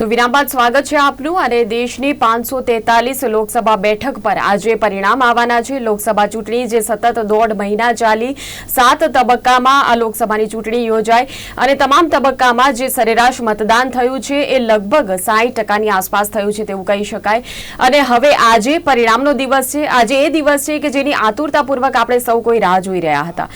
તો વિરામબાદ સ્વાગત છે આપનું. અને દેશની પાંચસો તેતાલીસ લોકસભા બેઠક પર આજે પરિણામ આવવાના છે. લોકસભા ચૂંટણી જે સતત દોઢ મહિના ચાલી, સાત તબક્કામાં આ લોકસભાની ચૂંટણી યોજાઈ અને તમામ તબક્કામાં જે સરેરાશ મતદાન થયું છે એ લગભગ સાઠ ટકાની આસપાસ થયું છે તેવું કહી શકાય. અને હવે આજે પરિણામનો દિવસ છે. આજે એ દિવસ છે કે જેની આતુરતાપૂર્વક આપણે સૌ કોઈ રાહ જોઈ રહ્યા હતા.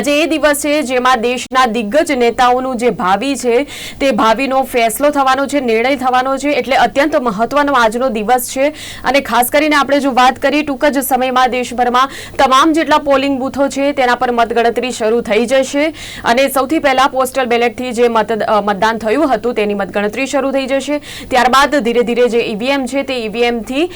આજે એ દિવસ છે જેમાં દેશના દિગ્ગજ નેતાઓનું જે ભાવિ છે તે ભાવિનો ફેસલો થવાનો છે, નિર્ણય થવાનો છે એટલે અત્યંત મહત્વનો આજનો દિવસ છે. અને ખાસ કરીને આપણે જો વાત કરીએ ટૂંક જ સમયમાં દેશભરમાં તમામ જેટલા પોલિંગ બૂથો છે તેના પર મતગણતરી શરૂ થઈ જશે. અને સૌથી પહેલા પોસ્ટલ બેલેટથી જે મત મતદાન થયું હતું તેની મતગણતરી શરૂ થઈ જશે. ત્યારબાદ ધીરે ધીરે જે ઈવીએમ છે તે ઈવીએમથી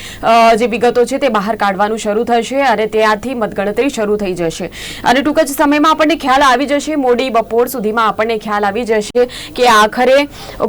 જે વિગતો છે તે બહાર કાઢવાનું શરૂ થશે અને ત્યાંથી મતગણતરી શરૂ થઈ જશે. અને ટૂંક જ સમયમાં આપણને ખ્યાલ આવી જશે. મોડી બપોર સુધીમાં આપણને ખ્યાલ આવી જશે કે આખરે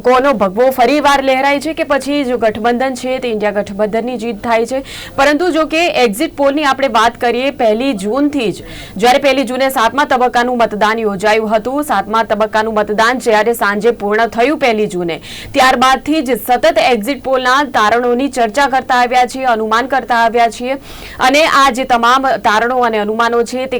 કોનો ભગવો ફરી વાર લહેરાય છે કે પછી જો ગઠબંધન છે તે ઇન્ડિયા ગઠબંધનની જીત થાય છે. પરંતુ જો કે એક્ઝિટ પોલની આપણે વાત કરીએ પહેલી જૂનથી જ. જ્યારે પહેલી જૂને સાતમા તબક્કાનું મતદાન યોજાયું હતું, સાતમા તબક્કાનું મતદાન જ્યારે સાંજે પૂર્ણ થયું પહેલી જૂને. ત્યારબાદથી જ સતત એક્ઝિટ પોલના તારણોની ચર્ચા કરતા આવ્યા છીએ, અનુમાન કરતા આવ્યા છીએ. અને આ જે તમામ તારણો અને અનુમાનો છે તે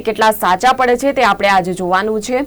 કેટલા સાચા પડે છે તે આપણે આજે જોવાનું છે.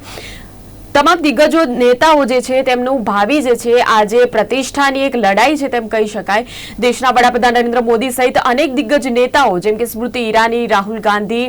તમામ દિગ્ગજો નેતાઓ જે છે તેમનું ભાવિ જે છે, આજે પ્રતિષ્ઠાની એક લડાઈ છે તેમ કહી શકાય. દેશના વડાપ્રધાન નરેન્દ્ર મોદી સહિત અનેક દિગ્ગજ નેતાઓ, જેમ કે સ્મૃતિ ઈરાની, રાહુલ ગાંધી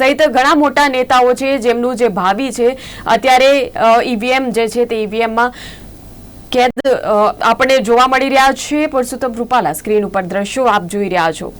સહિત ઘણા મોટા નેતાઓ છે, જેમનું જે ભાવિ છે. અત્યારે ઈવીએમ જે છે તે ઈવીએમમાં કેદ આપણે જોવા મળી રહ્યા છે. પરસોત્તમ રૂપાલા સ્ક્રીન ઉપર દ્રશ્યો આપ જોઈ રહ્યા છો.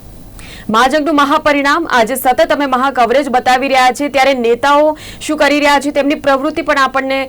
મહાજંગનું મહાપરિણામ. આજે સતત અમે મહા કવરેજ બતાવી રહ્યા છે ત્યારે નેતાઓ શું કરી રહ્યા છે તેમની પ્રવૃત્તિ પણ આપણને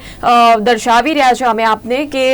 દર્શાવી રહ્યા છે. અમે આપને કે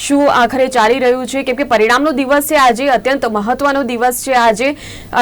શું આખરે ચાલી રહ્યું છે? કેમ કે પરિણામનો દિવસ છે આજે અત્યંત મહત્વનો દિવસ છે આજે.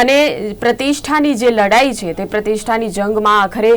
અને પ્રતિષ્ઠાની જે લડાઈ છે તે પ્રતિષ્ઠાની જંગમાં આખરે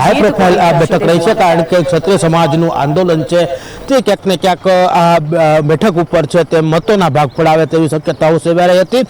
હાઈ પ્રોફાઇલ આ બેઠક રહી છે કારણ કે ક્ષત્રિય સમાજનું આંદોલન છે તે ક્યાંક ને ક્યાંક આ બેઠક ઉપર છે તે મતોના ભાગ પડાવે તેવી શક્યતાઓ સેવાઈ હતી.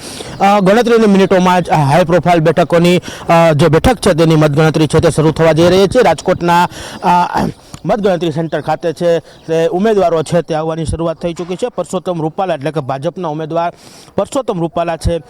ગણતરીની મિનિટોમાં જ આ હાઈ પ્રોફાઇલ બેઠકોની જે બેઠક છે તેની મતગણતરી છે તે શરૂ થવા જઈ રહી છે. રાજકોટના મતગણતરી સેન્ટર ખાતે છે. તે ઉમેદવારો છે તે આવવાની શરૂઆત થઈ ચૂકી છે. પરસોત્તમ રૂપાલા એટલે કે ભાજપના ઉમેદવાર પરસોત્તમ રૂપાલા છે.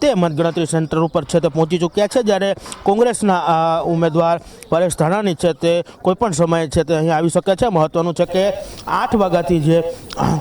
તે મતગણતરી સેન્ટર ઉપર છે તે પહોંચી ચૂક્યા છે. જ્યારે કોંગ્રેસના ઉમેદવાર પરેશ ધાણાની છે તે કોઈપણ સમયે છે તે અહીં આવી શકે છે. મહત્વનું છે કે આઠ વાગ્યાથી જે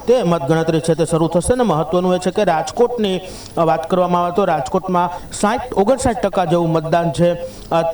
તે મતગણતરી છે તે શરૂ થશે. ને મહત્વનું એ છે કે રાજકોટની વાત કરવામાં આવે તો રાજકોટમાં સાઠ, ઓગણસાઠ ટકા જેવું મતદાન છે.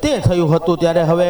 તે થયું હતું. ત્યારે હવે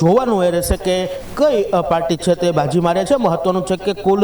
જોવાનું એ રહેશે કે કઈ પાર્ટી છે તે બાજી મારે છે. મહત્વનું છે કે કુલ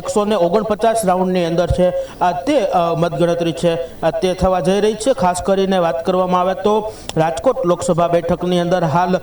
એકસો ને ઓગણપચાસ રાઉન્ડની અંદર છે, આ તે મતગણતરી છે. તે થવા જઈ રહી છે. ખાસ કરીને વાત કરવામાં આવે તો રાજકોટ લોકસભા બેઠકની અંદર હાલ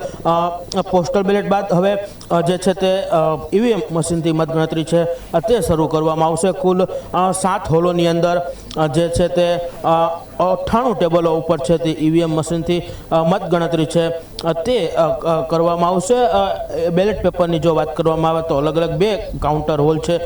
પોસ્ટલ બેલેટ બાદ હવે જે છે તે ઈવીએમ મશીનથી મતગણતરી છે તે શરૂ કરવામાં આવશે. કુલ સાત હોલોની અંદર જે છે તે અઠ્ઠાણું ટેબલો ઉપર છે તે ઈવીએમ મશીનથી મતગણતરી છે. તે કરવામાં આવશે. બેલેટ પેપરની જો વાત કરવામાં આવે તો અલગ અલગ બે કાઉન્ટર હોલ છે.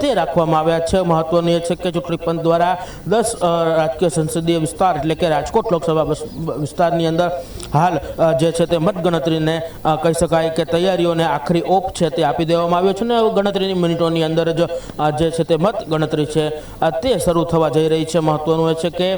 તે રાખવામાં આવ્યા છે. મહત્વનું એ છે કે ચૂંટણી પંચ દ્વારા દસ રાજકીય સંસદીય વિસ્તાર એટલે કે રાજકોટ લોકસભા વિસ્તારની અંદર હાલ જે છે તે મતગણતરીને કહી શકાય કે તૈયારીઓને આખરી ઓપ છે તે આપી દેવામાં આવ્યો છે. ને ગણતરીની મિનિટોની અંદર જ જે છે તે મત ગણતરી છે તે શરૂ થવા જઈ રહી છે. મહત્વનું એ છે કે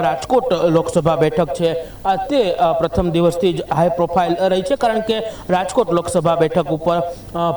રાજકોટ લોકસભા બેઠક છે. આ તે પ્રથમ દિવસથી જ હાઈ પ્રોફાઇલ રહી છે, કારણ કે રાજકોટ લોકસભા બેઠક ઉપર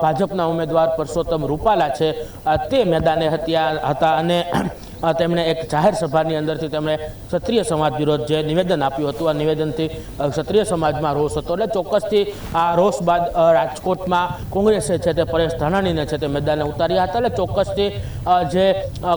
ભાજપના ઉમેદવાર પરસોત્તમ રૂપાલા છે. તે મેદાને હત્યા હતા અને તેમણે એક જાહેર સભાની અંદરથી તેમણે ક્ષત્રિય સમાજ વિરોધ જે નિવેદન આપ્યું હતું, આ નિવેદનથી ક્ષત્રિય સમાજમાં રોષ હતો. એટલે ચોક્કસથી આ રોષ બાદ રાજકોટમાં કોંગ્રેસે છે તે પરેશ ધાનાણીને છે તે મેદાને ઉતાર્યા હતા. એટલે ચોક્કસથી જે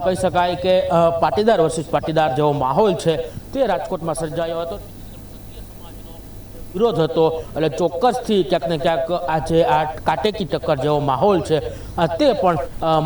કહી શકાય કે પાટીદાર વર્સિસ પાટીદાર જેવો માહોલ છે તે રાજકોટમાં સર્જાયો હતો. વિરોધ હતો એટલે ચોક્કસથી ક્યાંક ને ક્યાંક આજે આ કાટેકી ટક્કર જેવો માહોલ છે. તે પણ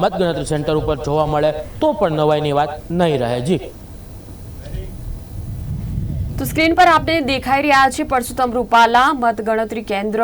મતગણતરી સેન્ટર ઉપર જોવા મળે તો પણ નવાઈની વાત નહીં રહે. જી. તો સ્ક્રીન પર આપણે દેખાઈ રહ્યા છે પરસોત્તમ રૂપાલા, મતગણતરી કેન્દ્ર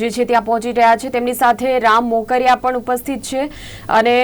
જે છે ત્યાં પહોંચી રહ્યા છે. તેમની સાથે રામ મોકરિયા પણ ઉપસ્થિત છે અને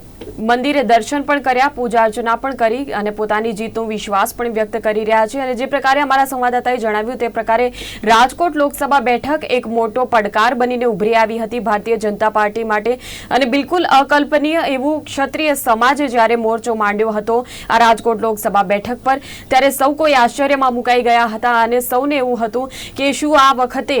મંદિરે દર્શન પણ કર્યા, પૂજા અર્ચના પણ કરી અને પોતાની જીતનો વિશ્વાસ પણ વ્યક્ત કરી રહ્યા છે. અને જે પ્રકારે અમારા સંવાદદાતાએ જણાવ્યું, તે પ્રકારે રાજકોટ લોકસભા બેઠક એક મોટો પડકાર બનીને ઉભરી આવી હતી ભારતીય જનતા પાર્ટી માટે. અને બિલકુલ અકલ્પનીય એવું ક્ષત્રિય સમાજે જ્યારે મોરચો માંડ્યો હતો આ રાજકોટ લોકસભા બેઠક પર, ત્યારે સૌ કોઈ આશ્ચર્યમાં મુકાઈ ગયા હતા અને સૌને એવું હતું કે શું આ વખતે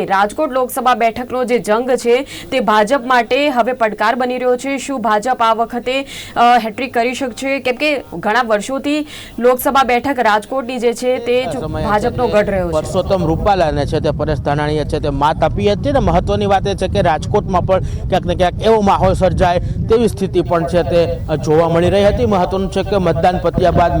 રાજકોટ લોકસભા બેઠકનો જે જંગ છે, તે ભાજપ માટે હવે પડકાર બની રહ્યો છે. શું ભાજપ આ વખતે હેટ્રિક કરી શકશે. કેમ કે ઘણા વર્ષોથી લોકસભા બેઠક રાજકોટની જે છે તે ભાજપનો ગઢ રહ્યો છે. પરસોત્તમ રૂપાલાને છે તે પરેશ ધાનાણીએ છે તે માત આપી હતી ને મહત્વની વાત એ છે કે રાજકોટમાં પણ ક્યાંક ને ક્યાંક એવો માહોલ સર્જાય તેવી સ્થિતિ પણ છે તે જોવા મળી રહી હતી. મહત્વનું છે કે મતદાન પત્યા બાદ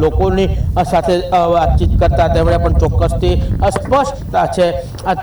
લોકોની સાથે વાતચીત કરતા તેમણે પણ ચોક્કસથી અસ્પષ્ટતા સ્પષ્ટતા છે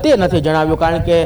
તે નથી જણાવ્યું કારણ કે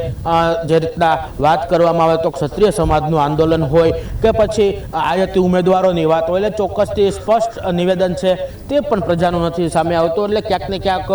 જે રીતના વાત કરવામાં આવે તો ક્ષત્રિય સમાજનું આંદોલન હોય કે પછી આયતી ઉમેદવારોની વાત હોય, એટલે ચોક્કસથી સ્પષ્ટ નિવેદન છે, તે પણ પ્રજાનું નથી સામે આવતું. એટલે ક્યાંક ને ક્યાંક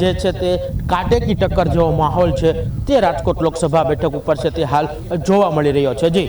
જે છે તે કાટેકી ટક્કર જેવો માહોલ છે, તે રાજકોટ લોકસભા બેઠક ઉપર છે તે હાલ જોવા મળી રહ્યો છે. જી.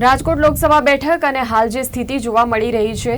રાજકોટ લોકસભા બેઠક અને હાલ જે સ્થિતિ જોવા મળી રહી છે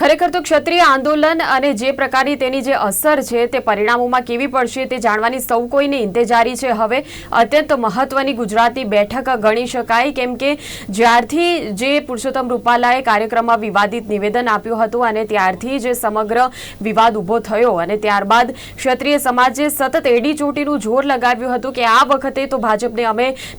ખરેખર તો ક્ષત્રિય આંદોલન અને જે પ્રકારની તેની જે અસર છે તે પરિણામોમાં કેવી પડશે તે જાણવાની સૌ કોઈને ઇંતેજારી છે. હવે અત્યંત મહત્વની ગુજરાતી બેઠક ગણી શકાય, કેમ કે જ્યારથી જે પુરુષોત્તમ રૂપાલાએ કાર્યક્રમમાં વિવાદિત નિવેદન આપ્યું હતું અને ત્યારથી જે સમગ્ર વિવાદ ઊભો થયો અને ત્યારબાદ ક્ષત્રિય સમાજે સતત એડી ચોટીનું જોર લગાવ્યું હતું કે આ વખતે તો ભાજપને અમે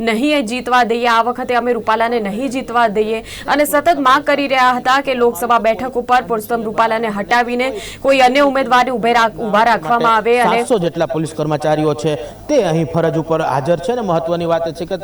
નહીં જીતવા દઈએ, આ વખતે અમે રૂપાલાને નહીં જીતવા દઈએ અને સતત માંગ કરી રહ્યા હતા કે લોકસભા બેઠક ઉપર પુરુષોત્તમ રૂપાલાને હટાવીને કોઈ અન્ય ઉમેદવારને ઉભે રાખ- રાખવામાં આવે અને સાતસો જેટલા પોલીસ કર્મચારીઓ છે તે અહીં ફરજ ઉપર હાજર છે ને મહત્વની વાત છે કે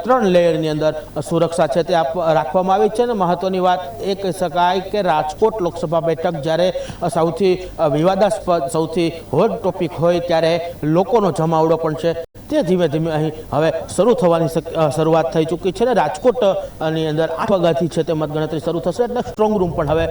ત્રણ લેયરની અંદર સુરક્ષા છે તે રાખવામાં આવી છે ને મહત્વની વાત એ કહી શકાય કે રાજકોટ લોકસભા બેઠક જ્યારે સૌથી વિવાદાસ્પદ સૌથી હોટ ટોપિક હોય ત્યારે લોકોનો જમાવડો પણ છે તે ધીમે ધીમે અહીં હવે શરૂ થવાની શરૂઆત થઈ ચૂકી છે ને રાજકોટની અંદર આઠ વાગ્યાથી છે તે મતગણતરી શરૂ થશે એટલે સ્ટ્રોંગ રૂમ પણ હવે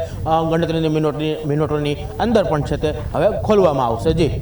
ગણતરીની મિનિટની, મિનિટોની અંદર પણ છે તે હવે ખોલવામાં આવશે. જી.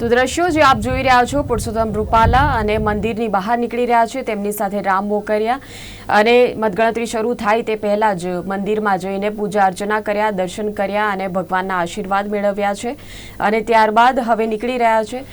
તો દ્રશ્યો જે આપ જોઈ રહ્યા છો, પુરુષોત્તમ રૂપાલા અને મંદિરની બહાર નીકળી રહ્યા છે. તેમની સાથે રામ મોકરિયા અને મતગણતરી શરૂ થાય તે પહેલાં જ મંદિરમાં જઈને પૂજા અર્ચના કર્યા, દર્શન કર્યા અને ભગવાનના આશીર્વાદ મેળવ્યા છે. અને ત્યારબાદ હવે નીકળી રહ્યા છે.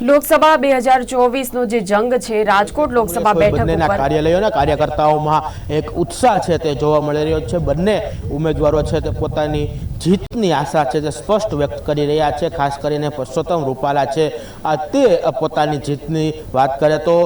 લોકસભા બે હજાર ચોવીસનો જે જંગ છે રાજકોટ લોકસભા બેઠક ઉપર કાર્યાલયોના કાર્યકર્તાઓમાં એક ઉત્સાહ છે તે જોવા મળી રહ્યો છે. બંને ઉમેદવારો છે તે પોતાની જીતની આશા છે તે સ્પષ્ટ વ્યક્ત કરી રહ્યા છે. ખાસ કરીને પુરુષોત્તમ રૂપાલા છે. આ તે પોતાની જીતની વાત કરે તો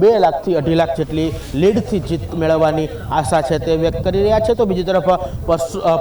બે લાખથી અઢી લાખ જેટલી લીડથી જીત મેળવવાની આશા છે તે વ્યક્ત કરી રહ્યા છે. તો બીજી તરફ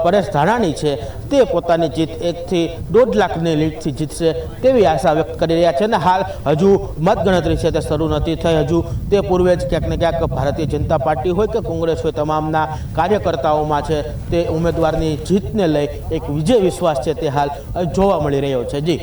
પરેશ ધાનાણી છે તે પોતાની જીત એકથી દોઢ લાખની લીડથી જીતશે તેવી આશા વ્યક્ત કરી રહ્યા છે. અને હાલ હજુ મતગણતરી છે તે શરૂ નથી થઈ. હજુ તે પૂર્વે જ ક્યાંક ને ક્યાંક ભારતીય જનતા પાર્ટી હોય કે કોંગ્રેસ હોય તમામના કાર્યકર્તાઓમાં છે તે ઉમેદવારની જીતને લઈ એક વિજય વિશ્વાસ છે તે હાલ જોવા મળી રહ્યો છે. જી.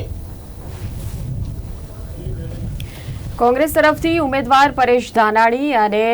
કોંગ્રેસ તરફથી ઉમેદવાર પરેશ ધાનાણી અને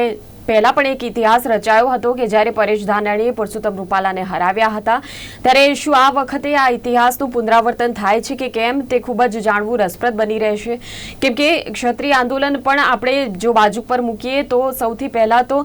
પહેલા પણ એક ઇતિહાસ રચાયો હતો કે જ્યારે પરેશ ધાનાણીએ પુરુષોત્તમ રૂપાલાને હરાવ્યા હતા, ત્યારે શું આ વખતે આ ઇતિહાસનું પુનરાવર્તન થાય છે કે કેમ તે ખૂબ જ જાણવું રસપ્રદ બની રહેશે. કેમ કે ક્ષત્રિય આંદોલન પણ આપણે જો બાજુ પર મૂકીએ તો સૌથી પહેલાં તો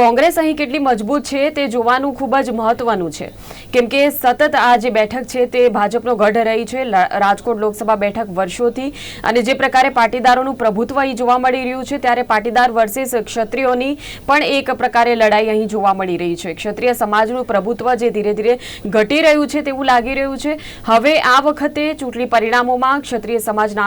કોંગ્રેસ અહીં કેટલી મજબૂત છે તે જોવાનું ખૂબ જ મહત્વનું છે. કેમ કે સતત આ જે બેઠક છે તે ભાજપનો ગઢ રહી છે રાજકોટ લોકસભા બેઠક વર્ષોથી અને જે પ્રકારે પાટીદારોનું પ્રભુત્વ અહીં જોવા મળી રહ્યું છે, ત્યારે પાટીદાર વર્સિસ ક્ષત્રિયોની પણ એક પ્રકારે લડાઈ અહીં જોવા મળી રહી છે. ક્ષત્રિય સમાજનું પ્રભુત્વ જે ધીરે ધીરે ઘટી રહ્યું છે તેવું લાગી રહ્યું છે. હવે આ વખતે ચૂંટણી પરિણામોમાં ક્ષત્રિય સમાજના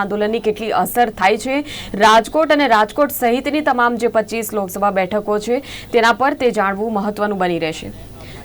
આંદોલનની કેટલી અસર થાય છે. રાજકોટ અને રાજકોટ સહિતની તમામ જે પચીસ લોકસભા બેઠકો છે, તેના પર તે જાણવું મહત્વનું બની રહેશે.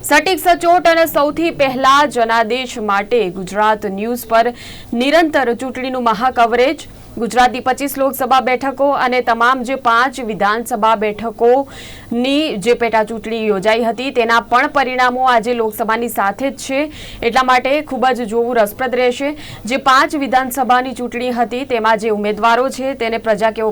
સટીક સચોટ અને સૌથી પહેલા જનાદેશ માટે ગુજરાત ન્યૂઝ પર નિરંતર ચૂંટણીનું મહાકવરેજ ગુજરાતની પચીસ લોકસભા બેઠકો અને તમામ જે પાંચ વિધાનસભા બેઠકોની જે પેટા ચૂંટણી યોજાઈ હતી, તેના પણ પરિણામો આજે લોકસભાની સાથે જ છે. એટલા માટે ખૂબ જ જોવું રસપ્રદ રહેશે. જે પાંચ વિધાનસભાની ચૂંટણી હતી, તેમાં જે ઉમેદવારો છે, તેને પ્રજા કેવો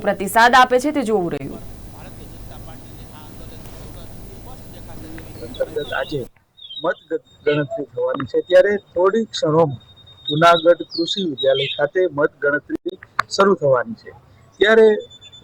પ્રતિસાદ આપે છે તે જોવું રહ્યું. મત ગણતરી થવાની છે. ત્યારે થોડી ક્ષણોમાં જુનાગઢ કૃષિ વિદ્યાલય ખાતે મત ગણતરી શરૂ થવાની છે. ત્યારે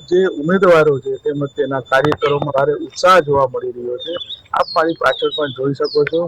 જે ઉમેદવારો છે તેમજ તેના કાર્યકરોમાં ભારે ઉત્સાહ જોવા મળી રહ્યો છે. આપ મારી પાછળ પણ જોઈ શકો છો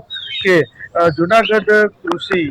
કે જુનાગઢ કૃષિ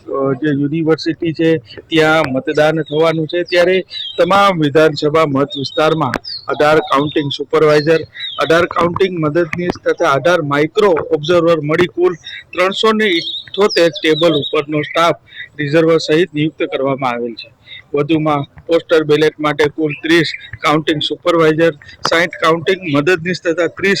જે યુનિવર્સિટી છે, ત્યાં મતદાન થવાનું છે. ત્યારે તમામ વિધાનસભા મત વિસ્તારમાં અઢાર કાઉન્ટિંગ સુપરવાઇઝર અઢાર કાઉન્ટિંગ મદદનીશ તથા અઢાર માઇક્રો ઓબ્ઝર્વર મળી કુલ ત્રણસો ને ઇઠ્ઠોતેર ટેબલ ઉપરનો સ્ટાફ રિઝર્વર સહિત નિયુક્ત કરવામાં આવેલ છે. વધુમાં પોસ્ટર બેલેટ માટે કુલ ત્રીસ કાઉન્ટિંગ સુપરવાઇઝર સાઠ કાઉન્ટિંગ મદદનીશ તથા ત્રીસ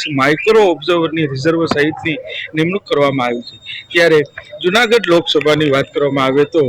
માઇક્રો ઓબ્ઝર્વરની રિઝર્વ સહિતની નિમણૂક કરવામાં આવી છે. ત્યારે જુનાગઢ લોકસભાની વાત કરવામાં આવે તો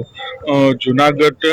જુનાગઢ,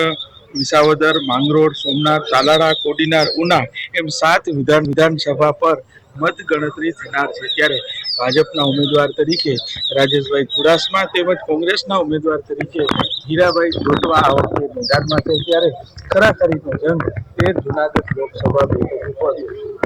વિસાવદર, માંગરોળ, સોમનાથ તાલાળા કોડીનાર, ઉના એમ સાત વિધાન વિધાનસભા પર મત ગણતરી થનાર છે. ત્યારે ભાજપના ઉમેદવાર તરીકે, રાજેશભાઈ ચુડાસમા તેમજ કોંગ્રેસના ઉમેદવાર તરીકે, હીરાભાઈ જોટવા આ વખતે મેદાનમાં છે. ત્યારે ખરાખરીનો જંગ તે જુનાગઢ લોકસભા બેઠક ઉપર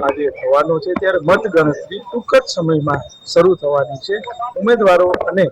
આજે થવાનો છે. ત્યારે મતગણતરી ટૂંક જ સમયમાં શરૂ થવાની છે. ઉમેદવારો અને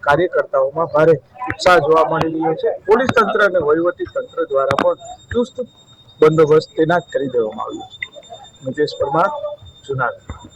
કાર્યકર્તાઓમાં ભારે ઉત્સાહ જોવા મળી રહ્યો છે. પોલીસ તંત્ર અને વહીવટી તંત્ર દ્વારા પણ ચુસ્ત બંદોબસ્ત તૈનાત કરી દેવામાં આવ્યો છે. મિતેશ પરમાર, જુનાગઢ.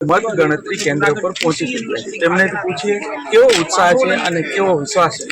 મત ગણતરી કેન્દ્ર પર પહોંચી ચૂક્યા તેમને પૂછીએ, કેવો ઉત્સાહ છે અને કેવો વિશ્વાસ છે?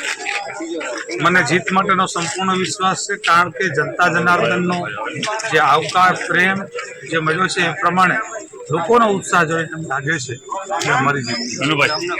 મને જીત માટેનો સંપૂર્ણ વિશ્વાસ છે, કારણ કે જનતા જનાર્દનનો જે આવકાર, પ્રેમ જે મળ્યો છે એ પ્રમાણે લોકોનો ઉત્સાહ જોઈને એમ લાગે છે કે અમારી જીત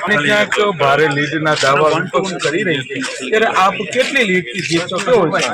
અને ક્યાંક ભારે લીડના દાવા વિપક્ષ કરી રહી છે. ત્યારે આપ કેટલી લીડથી જીતશો કેવો હોય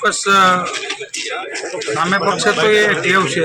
ચોક્કસ સામે પક્ષે તો એ ટેવ છે.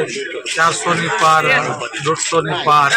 ચારસોની પાર દોઢસોની પાર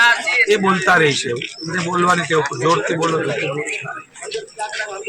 એ બોલતા રહી છે. એમને બોલવાની ટેવ જોરથી બોલો.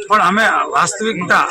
પણ અમે વાસ્તવિકતા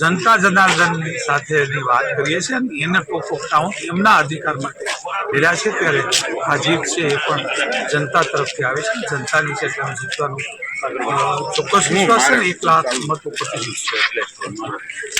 જનતા જનાર્દનની સાથેની વાત કરીએ છીએ એને પોપટાઉં એમના અધિકાર માટે છે ત્યારે આ જીત છે એ પણ જનતા તરફથી આવે છે. જનતાની છે. એટલે જીતવાનું ચોક્કસ વિશ્વાસ છે ને એક લાખ મત ઉપરથી જીતશે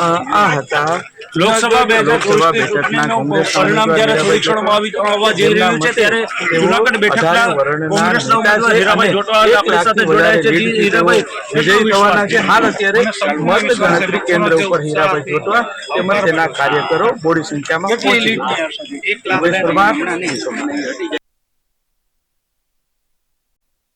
આ હતા. લોકસભા બેઠક લોકસભા બેઠકના ચૂંટણીનું પરિણામ જ્યારે થોડી આવી આવવા જઈ રહ્યું છે ત્યારે જુનાગઢ બેઠકના કોંગ્રેસના ઉમેદવાર હીરાભાઈ જોટવાલ આપણી સાથે જોડાયા છે. હીરાભાઈ, વિજય થવાના છે? હાલ અત્યારે મત ગણતરી કેન્દ્ર ઉપર હીરાભાઈ જોટવા તેમજ તેના કાર્યકરો બોડી સંખ્યામાં પહોંચી ગયા. આવશે? એક લાખ ઉમેશ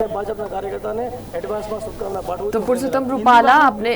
પરમાર ભાજપના કાર્યકર્તાને એડવાન્સમાં શુભકામના પાઠવું તો પુરુષોત્તમ રૂપાલા આપને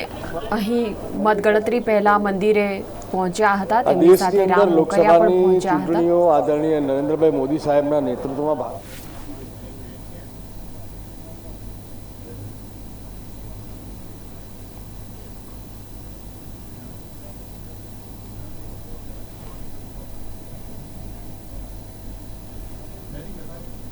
અહીં મતગણતરી પહેલા મંદિરે પહોંચ્યા હતા આ તેમની દેશની સાથે અંદર રામ મોકરિયા પણ લોકસભાની પહોંચ્યા હતા ચૂંટણીઓ આદરણીય નરેન્દ્રભાઈ મોદી સાહેબના નેતૃત્વમાં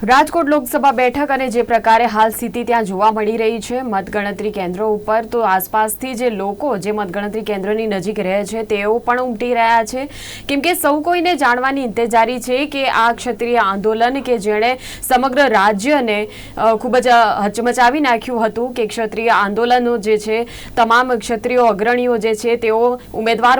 રાજકોટ લોકસભા બેઠક અને જે પ્રકારે હાલ સ્થિતિ ત્યાં જોવા મળી રહી છે, મતગણતરી કેન્દ્રો ઉપર, તો આસપાસથી જે લોકો જે મતગણતરી કેન્દ્રની નજીક રહે છે, તેઓ પણ ઉમટી રહ્યા છે. કેમ કે સૌ કોઈને જાણવાની ઇંતજારી છે કે આ ક્ષત્રિય આંદોલન કે જેણે સમગ્ર રાજ્યને ખૂબ જ હચમચાવી નાખ્યું હતું કે ક્ષત્રિય આંદોલનો જે છે, તમામ ક્ષત્રિયો અગ્રણીઓ જે છે, તેઓ ઉમેદવાર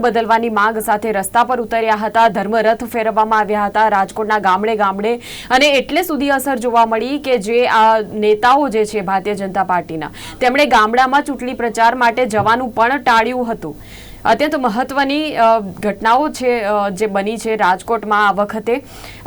બદલવાની માંગ સાથે રસ્તા પર ઉતર્યા હતા, ધર્મરથ ફેરવવામાં આવ્યા હતા, રાજકોટના ગામડે ગામડે. અને એટલે સુધી અસર જોવા મળી કે જે આ નેતાઓ જે છે ભારતીય જનતા પાર્ટીના. તેમણે ગામડામાં ચૂંટણી પ્રચાર માટે જવાનું પણ ટાળ્યું હતું. અત્યંત મહત્વની ઘટનાઓ છે જે બની છે રાજકોટમાં આ વખતે.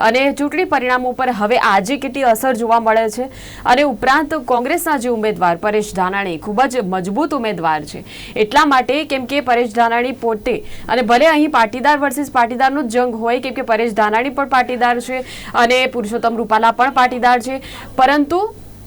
અને ચૂંટણી પરિણામો પર હવે આજે કેટલી અસર જોવા મળે છે? અને ઉપરાંત કોંગ્રેસના જે ઉમેદવાર પરેશ ધાનાણી ખૂબ જ મજબૂત ઉમેદવાર છે. એટલા માટે કેમ કે પરેશ ધાનાણી પોતે, અને ભલે અહીં પાટીદાર વર્સિસ પાટીદારનો જંગ હોય, કેમ કે પરેશ ધાનાણી પણ પાટીદાર છે અને પુરુષોત્તમ રૂપાલા પણ પાટીદાર છે, પરંતુ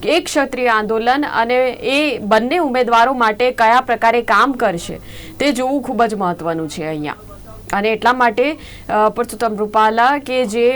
એક ક્ષત્રિય આંદોલન અને એ બંને ઉમેદવારો માટે કયા પ્રકારે કામ કરશે તે જોવું ખૂબ જ મહત્વનું છે અહીંયા. અને એટલા માટે પરસોત્તમ રૂપાલા કે જે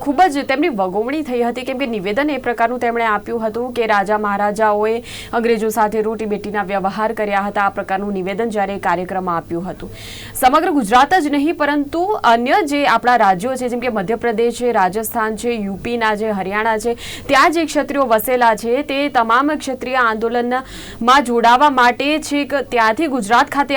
ખૂબ જ તેમની વગોવણી થઈ હતી, કેમ કે નિવેદન એ પ્રકારનું તેમણે આપ્યું હતું કે રાજા મહારાજાઓએ અંગ્રેજો સાથે રોટી બેટીના વ્યવહાર કર્યા હતા, આ પ્રકારનું નિવેદન જ્યારે કાર્યક્રમમાં આપ્યું હતું. સમગ્ર ગુજરાત જ નહીં, પરંતુ અન્ય જે આપણા રાજ્યો છે, જેમ કે મધ્યપ્રદેશ છે, રાજસ્થાન છે, યુપીના છે, હરિયાણા છે, ત્યાં જે ક્ષત્રિયો વસેલા છે, તે તમામ ક્ષત્રિય આંદોલનમાં જોડાવા માટે છેક ત્યાંથી ગુજરાત ખાતે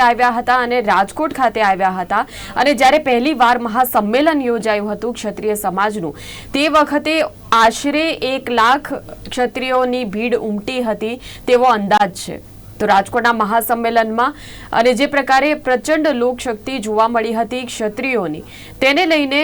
આવ્યા હતા અને રાજકોટ ખાતે આવ્યા હતા. અને જ્યારે પહેલી વાર મહાસંમેલન યોજાયું હતું ક્ષત્રિય સમાજનું, તે વખતે આશરે એક લાખ ક્ષત્રિયોની ભીડ ઉમટી હતી તેવો અંદાજ છે. તો રાજકોટના મહાસંમેલનમાં અને જે પ્રકારે પ્રચંડ લોકશક્તિ જોવા મળી હતી ક્ષત્રિયોની, તેને લઈને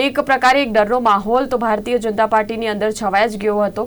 એક પ્રકારે એક ડરનો માહોલ તો ભારતીય જનતા પાર્ટીની અંદર છવાઈ જ ગયો હતો.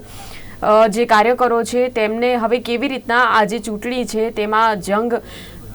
જે કાર્યકરો છે તેમને હવે કેવી રીતના આ જે ચૂંટણી છે તેમાં જંગ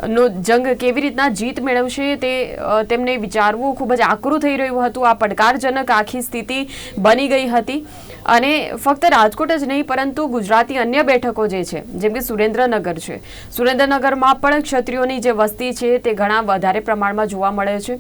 નો જંગ કેવી રીતના જીત મેળવશે તે તેમને વિચારવું ખૂબ જ આકરું થઈ રહ્યું હતું. આ પડકારજનક આખી સ્થિતિ બની ગઈ હતી. અને ફક્ત રાજકોટ જ નહીં, પરંતુ ગુજરાતની અન્ય બેઠકો જે છે, જેમ કે સુરેન્દ્રનગર છે. સુરેન્દ્રનગરમાં પણ ક્ષત્રિયોની જે વસ્તી છે તે ઘણા વધારે પ્રમાણમાં જોવા મળે છે.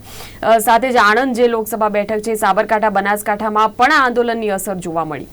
સાથે જ આણંદ જે લોકસભા બેઠક છે, સાબરકાંઠા, બનાસકાંઠામાં પણ આંદોલનની અસર જોવા મળી.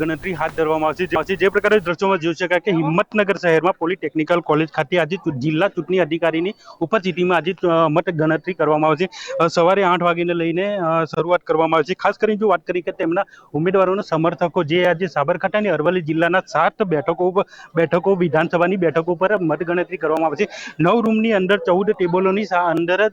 ગણતરી હાથ ધરવામાં આવશે. જે- પ્રકારે દ્રશ્યોમાં જોઈ શકાય કે હિંમતનગર શહેરમાં પોલિટેકનિકલ કોલેજ ખાતે આજે જિલ્લા ચૂંટણી અધિકારીની ઉપસ્થિતિમાં આજે મત ગણતરી કરવામાં આવશે. સવારે આઠ વાગીને લઈને શરૂઆત કરવામાં આવશે. ખાસ કરીને જો વાત કરી કે તેમના ઉમેદવારોના સમર્થકો જે આજે સાબરકાંઠા અને અરવલ્લી જિલ્લાના સાત બેઠકો ઉપર બેઠકો, વિધાનસભાની બેઠકો પર મતગણતરી કરવામાં આવશે. નવ રૂમની અંદર ચૌદ ટેબલોની અંદર જ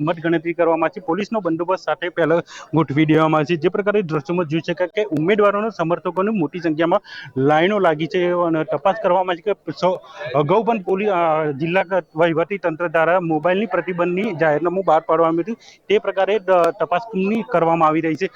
મતગણતરી કરવામાં આવશે. પોલીસનો બંદોબસ્ત સાથે પહેલા ગોઠવી દેવામાં આવશે. જે પ્રકારે દ્રશ્યોમાં જોઈ શકાય કે ઉમેદવારોના સમર્થકોની મોટી સંખ્યામાં લાઈનો લાગી છે અને તપાસ કરવામાં આવી છે કે અગાઉ પણ પોલીસ જિલ્લા વહીવટી તંત્ર દ્વારા મોબાઈલની પ્રતિબંધની જાહેરનામું બહાર પાડવામાં આવ્યું તે પ્રકારે તપાસની કરવામાં આવી રહી છે.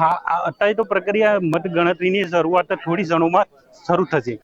હા અત્યારે તો પ્રક્રિયા મતગણતરીની શરૂઆત થોડી ક્ષણોમાં શરૂ થશે.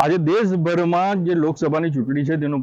આજે દેશભરમાં જે લોકસભાની ચૂંટણી છે, તેનું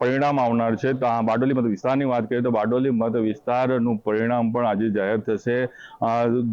પરિણામ આવનાર છે. તો બારડોલી મત વિસ્તારની વાત કરીએ તો બારડોલી મત વિસ્તારનું પરિણામ પણ આજે જાહેર થશે.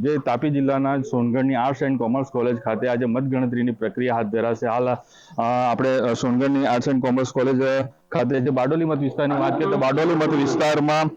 જે તાપી જિલ્લાના સોનગઢની આર્ટ્સ એન્ડ કોમર્સ કોલેજ ખાતે આજે મતગણતરીની પ્રક્રિયા હાથ ધરાશે. હાલ આપણે સોનગઢની આર્ટ્સ એન્ડ કોમર્સ કોલેજ ખાતે જે બારડોલી મત વિસ્તારની વાત કરીએ તો બારડોલી મત વિસ્તારમાં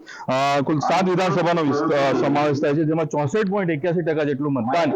કુલ સાત વિધાનસભાનો સમાવેશ થાય છે, જેમાં ચોસઠ પોઈન્ટ એક્યાસી ટકા જેટલું મતદાન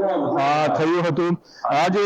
થયું હતું. આ જે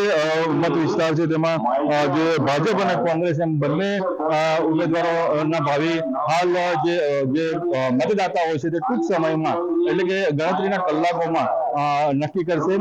મત વિસ્તાર છે તેમાં જે ભાજપ અને કોંગ્રેસ એમ બંને ઉમેદવારોના ભાવિ હાલ જે જે મતદાતા મતદાતાઓ છે તે ટૂંક સમયમાં, એટલે કે ગણતરીના કલાકોમાં નક્કી કરશે.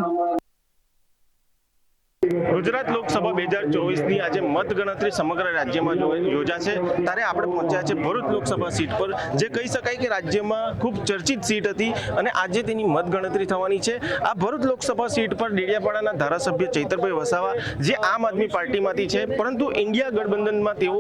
ગુજરાત લોકસભા બે હજાર ચોવીસની આજે મતગણતરી સમગ્ર રાજ્યમાં યોજાશે, ત્યારે આપણે પહોંચ્યા છે ભરૂચ લોકસભા સીટ પર. જે કહી શકાય કે રાજ્યમાં ખૂબ ચર્ચિત સીટ હતી અને આજે તેની મતગણતરી થવાની છે. આ ભરૂચ લોકસભા સીટ પર ડેડિયાપાડાના ધારાસભ્ય ચૈતરભાઈ વસાવા, જે આમ આદમી પાર્ટીમાંથી છે, પરંતુ ઇન્ડિયા ગઠબંધનમાં તેઓ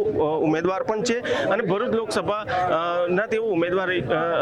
ઉમેદવાર પણ છે અને ભરૂચ લોકસભા ના તેઓ ઉમેદવાર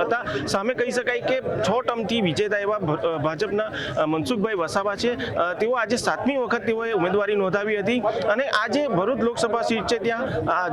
હતા. સામે કહી શકાય કે છ ટર્મથી વિજેતા એવા ભાજપના મનસુખભાઈ વસાવા છે. તેઓ આજે સાતમી વખત તેઓએ ઉમેદવારી નોંધાવી હતી. અને આજે ભરૂચ લોકસભા સીટ છે ત્યાં.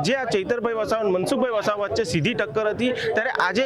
જે આ ચૈતરભાઈ વસાવા મનસુખભાઈ વસાવા વચ્ચે સીધી ટક્કર હતી. ત્યારે આજે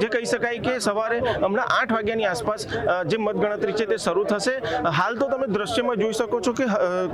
જે કહી શકાય કે સવારે હમણાં આઠ વાગ્યાની આસપાસ જે મતગણતરી છે તે શરૂ થશે. હાલ તો તમે દ્રશ્યમાં જોઈ શકો છો કે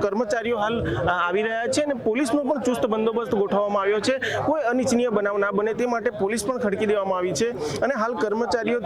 કર્મચારીઓ હાલ આવી રહ્યા છે અને પોલીસનો પણ ચુસ્ત બંદોબસ્ત ગોઠવવામાં આવ્યો છે. કોઈ અનિચ્છનીય બનાવ ના બને તે માટે પોલીસ પણ ખડકી દેવામાં આવી છે. અને હાલ કર્મચારીઓ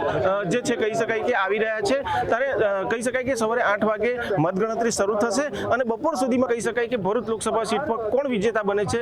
જે છે કહી શકાય કે આવી રહ્યા છે. ત્યારે કહી શકાય કે સવારે આઠ વાગે મતગણતરી શરૂ થશે અને બપોર સુધીમાં કહી શકાય કે ભરૂચ લોકસભા સીટ પર કોણ વિજેતા બને છે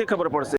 તે ખબર પડશે.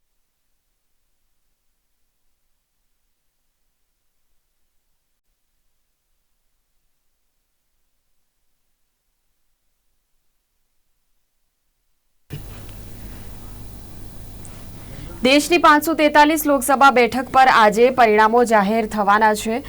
દેશની પાંચસો તેતાલીસ લોકસભા બેઠક પર આજે પરિણામો જાહેર થવાના છે.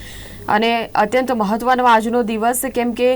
અને અત્યંત મહત્વનો આજનો દિવસ, કેમ કે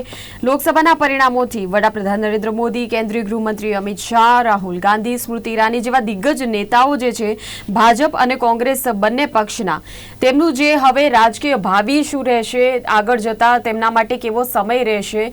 લોકસભાના પરિણામોથી વડાપ્રધાન નરેન્દ્ર મોદી, કેન્દ્રીય ગૃહમંત્રી અમિત શાહ, રાહુલ ગાંધી, સ્મૃતિ ઈરાની જેવા દિગ્ગજ નેતાઓ જે છે, ભાજપ અને કોંગ્રેસ બંને પક્ષના, તેમનું જે હવે રાજકીય ભાવિ શું રહેશે, આગળ જતા તેમના માટે કેવો સમય રહેશે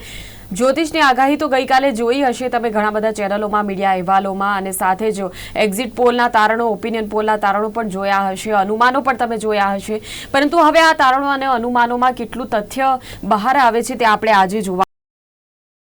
જ્યોતિષની આગાહી તો ગઈકાલે જોઈ હશે. તમે ઘણા બધા ચેનલોમાં, મીડિયા અહેવાલોમાં અને સાથે જ એક્ઝિટ પોલના તારણો ઓપિનિયન પોલના તારણો પણ જોયા હશે. અનુમાનો પણ તમે જોયા હશે. પરંતુ હવે આ તારણો અને અનુમાનોમાં કેટલું તથ્ય બહાર આવે છે તે આપણે આજે જોવા